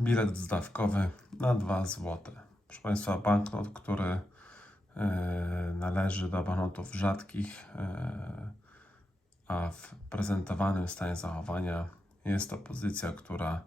bilet zdawkowy na 2 zł. Proszę Państwa, banknot, który e, należy do banknotów rzadkich, e, a w prezentowanym stanie zachowania jest to pozycja, która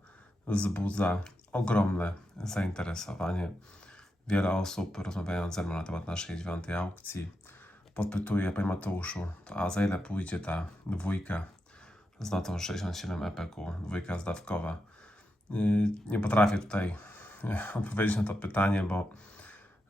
wzbudza ogromne zainteresowanie. Wiele osób rozmawiając ze mną na temat naszej dziewiątej aukcji podpytuje, Panie Mateuszu, to a za ile pójdzie ta dwójka z notą 67 EPQ, dwójka zdawkowa? Yy, Nie potrafię tutaj e, odpowiedzieć na to pytanie, bo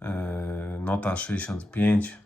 e, nota 65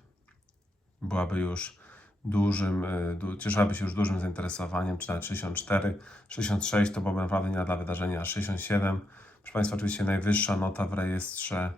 byłaby już dużym, du, cieszyłaby się już dużym zainteresowaniem, czy nawet 64, 66 to byłoby naprawdę nie dla wydarzenia, 67, proszę Państwa, oczywiście najwyższa nota w rejestrze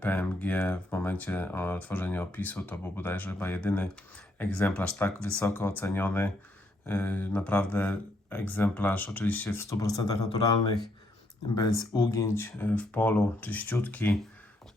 PMG w momencie tworzenia opisu to był bodajże chyba jedyny egzemplarz tak wysoko oceniony, naprawdę egzemplarz oczywiście w 100% naturalnych, bez ugięć e, w polu, czyściutki,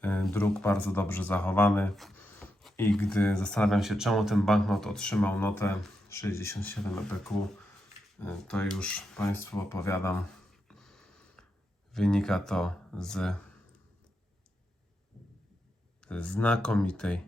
e, druk bardzo dobrze zachowany. I gdy zastanawiam się, czemu ten banknot otrzymał notę 67 EPQ, y, to już Państwu opowiadam. Wynika to z znakomitej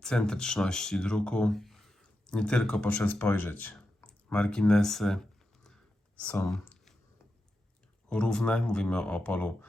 centryczności druku. Nie tylko proszę spojrzeć. Marginesy są równe. Mówimy o polu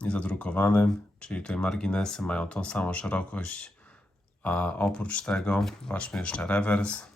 niezadrukowanym, czyli tutaj marginesy mają tą samą szerokość a oprócz tego, zobaczmy jeszcze rewers.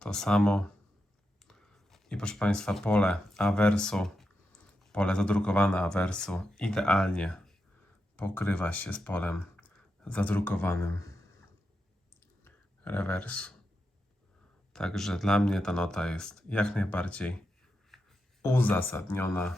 To samo. I proszę Państwa, pole awersu, pole zadrukowane awersu idealnie pokrywa się z polem zadrukowanym rewersu. Także dla mnie ta nota jest jak najbardziej uzasadniona.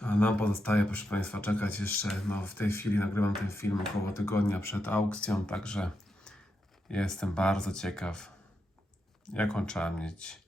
A nam pozostaje, proszę Państwa, czekać jeszcze. No, w tej chwili nagrywam ten film około tygodnia przed aukcją, także jestem bardzo ciekaw, jaką trzeba mieć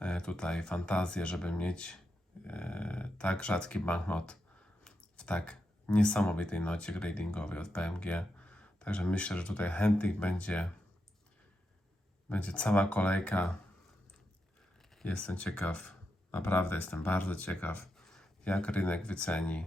e, tutaj fantazję, żeby mieć e, tak rzadki banknot w tak niesamowitej nocie gradingowej od PMG. Także myślę, że tutaj chętnych będzie, będzie cała kolejka. Jestem ciekaw, naprawdę jestem bardzo ciekaw jak rynek wyceni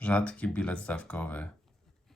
rzadki bilet zdawkowy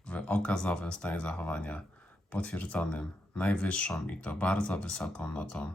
w okazowym stanie zachowania potwierdzonym najwyższą i to bardzo wysoką notą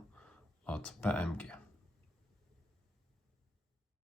od PMG.